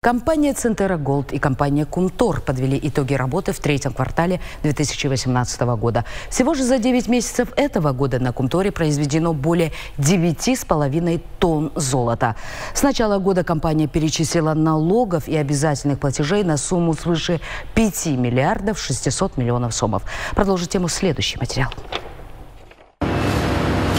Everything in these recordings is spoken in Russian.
Компания «Центера Голд» и компания «Кумтор» подвели итоги работы в третьем квартале 2018 года. Всего же за 9 месяцев этого года на «Кумторе» произведено более 9,5 тонн золота. С начала года компания перечислила налогов и обязательных платежей на сумму свыше 5 миллиардов 600 миллионов сомов. Продолжим тему следующий материал.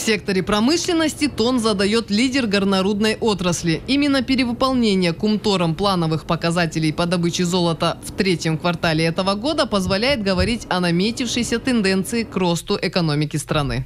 В секторе промышленности тон задает лидер горнорудной отрасли. Именно перевыполнение кумтором плановых показателей по добыче золота в третьем квартале этого года позволяет говорить о наметившейся тенденции к росту экономики страны.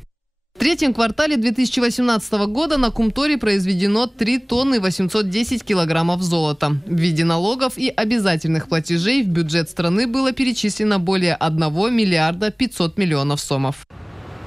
В третьем квартале 2018 года на Кумторе произведено 3 тонны 810 килограммов золота. В виде налогов и обязательных платежей в бюджет страны было перечислено более 1 миллиарда 500 миллионов сомов.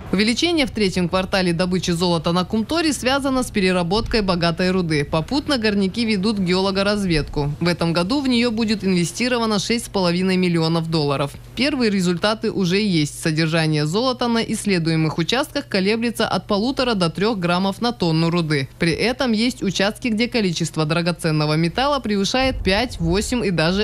Увеличение в третьем квартале добычи золота на Кумторе связано с переработкой богатой руды. Попутно горняки ведут геологоразведку. В этом году в нее будет инвестировано 6,5 миллионов долларов. Первые результаты уже есть. Содержание золота на исследуемых участках колеблется от полутора до трех граммов на тонну руды. При этом есть участки, где количество драгоценного металла превышает 5, 8 и даже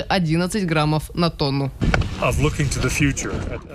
11 граммов на тонну.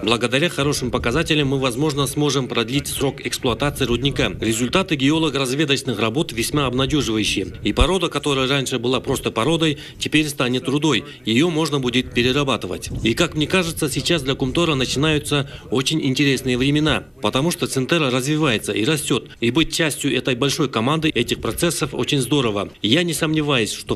Благодаря хорошим показателям мы, возможно, сможем продлить срок эксплуатации рудника. Результаты геолого-разведочных работ весьма обнадеживающие. И порода, которая раньше была просто породой, теперь станет рудой. Ее можно будет перерабатывать. И, как мне кажется, сейчас для Кумтора начинаются очень интересные времена, потому что Центера развивается и растет. И быть частью этой большой команды этих процессов очень здорово. я не сомневаюсь, что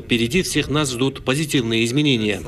впереди всех нас ждут позитивные изменения.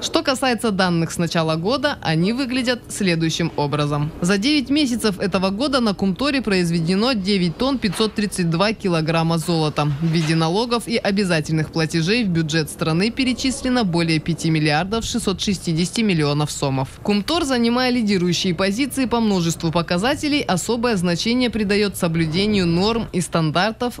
Что касается данных с начала года, они выглядят следующим образом. За 9 месяцев этого года на Кумторе произведено 9 тонн 532 килограмма золота. В виде налогов и обязательных платежей в бюджет страны перечислено более 5 миллиардов 660 миллионов сомов. Кумтор, занимая лидирующие позиции по множеству показателей, особое значение придает соблюдению норм и стандартов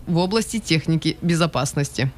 в области техники безопасности.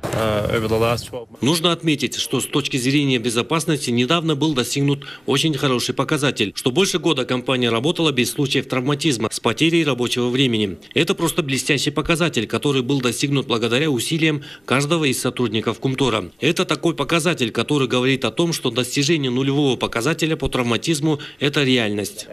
Нужно отметить, что с точки зрения безопасности недавно был достигнут очень хороший показатель, что больше года компания работала без случаев травматизма с потерей рабочего времени. Это просто блестящий показатель, который был достигнут благодаря усилиям каждого из сотрудников Кумтора. Это такой показатель, который говорит о том, что достижение нулевого показателя по травматизму – это реальность.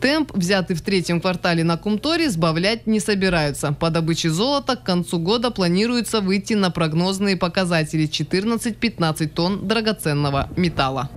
Темп, взятый в третьем квартале на Кумторе, сбавлять не собираются. По добыче золота к концу года планируется выйти на прогнозные показатели 14-15 тонн драгоценного металла.